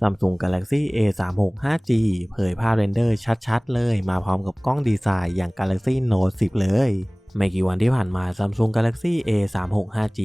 Samsung Galaxy A36 5G เผยภาพเรนเดอร์ชัดๆ เลยมาพร้อมกับกล้องดีไซน์อย่าง Galaxy Note 10 เลย ไม่กี่วันที่ผ่านมา Samsung Galaxy A36 5G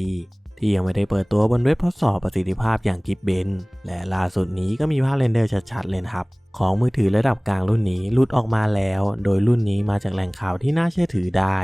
ที่ยังไม่ได้เปิดตัวบนเว็บทดสอบประสิทธิภาพอย่างกิฟเบนและล่าสุดนี้ก็มีภาพเรนเดอร์ชัดๆเลยครับ ของมือถือระดับกลางรุ่นนี้ลุดออกมาแล้ว โดยรุ่นนี้มาจากแหล่งข่าวที่น่าเชื่อถือได้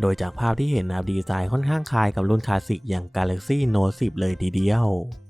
โดยจากภาพที่เห็นนะดีไซน์ค่อนข้างคล้ายกับรุ่นคลาสสิกอย่าง Galaxy Note 10 เลยทีเดียว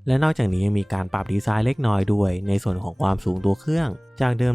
และนอกจากนี้ยังมีการปรับดีไซน์เล็กน้อยด้วย ในส่วนของความสูงตัวเครื่อง จากเดิม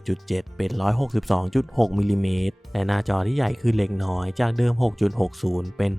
161.7 เป็น 162.6มิลลิเมตรและหน้าจอที่ใหญ่ขึ้นเล็กน้อย จากเดิม 6.60 เป็น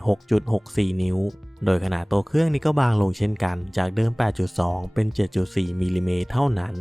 6.64 นิ้ว โดยขนาดตัวเครื่องนี้ก็บางลงเช่นกัน จากเดิม 8.2 เป็น 7.4มิลลิเมตรเท่านั้น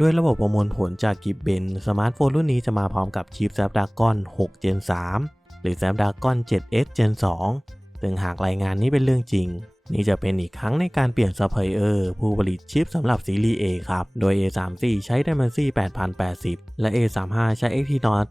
ด้วยระบบประมวลผลจากกิฟเบนสมาร์ทโฟนรุ่นนี้จะมาพร้อมกับชิป Snapdragon 6 Gen 3 หรือ Snapdragon 7S Gen 2 ซึ่งหากรายงานนี้เป็นเรื่องจริง นี่จะเป็นอีกครั้งในการเปลี่ยนซัพพลายเออร์ผู้ผลิตชิปสำหรับซีรีส์ A ครับ โดย A34 ใช้ Dimensity 8080 และ A35 ใช้ Exynos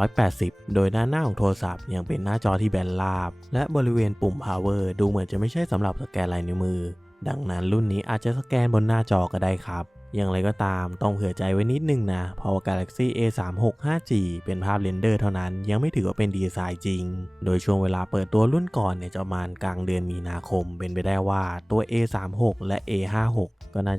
1380 โดยด้านหน้าของโทรศัพท์ยังเป็นหน้าจอที่แบนราบ และบริเวณปุ่ม Power ดูเหมือนจะไม่ใช่สำหรับสแกนลายนิ้วมือ ดังนั้นรุ่นนี้อาจจะสแกนบนหน้าจอก็ได้ครับ อย่างไรก็ตามต้องเผื่อใจไว้นิดนึงนะเพราะว่า Galaxy A36 5G เป็นภาพเรนเดอร์เท่านั้น ยังไม่ถือว่าเป็นดีไซน์จริง โดยช่วงเวลาเปิดตัวรุ่นก่อนเนี่ยจะประมาณกลางเดือนมีนาคม เป็นไปได้ว่าตัว A36 และ A56 ก็น่า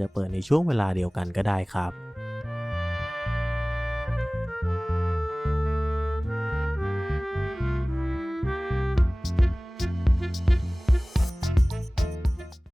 จะเปิดในช่วงเวลาเดียวกันก็ได้ครับ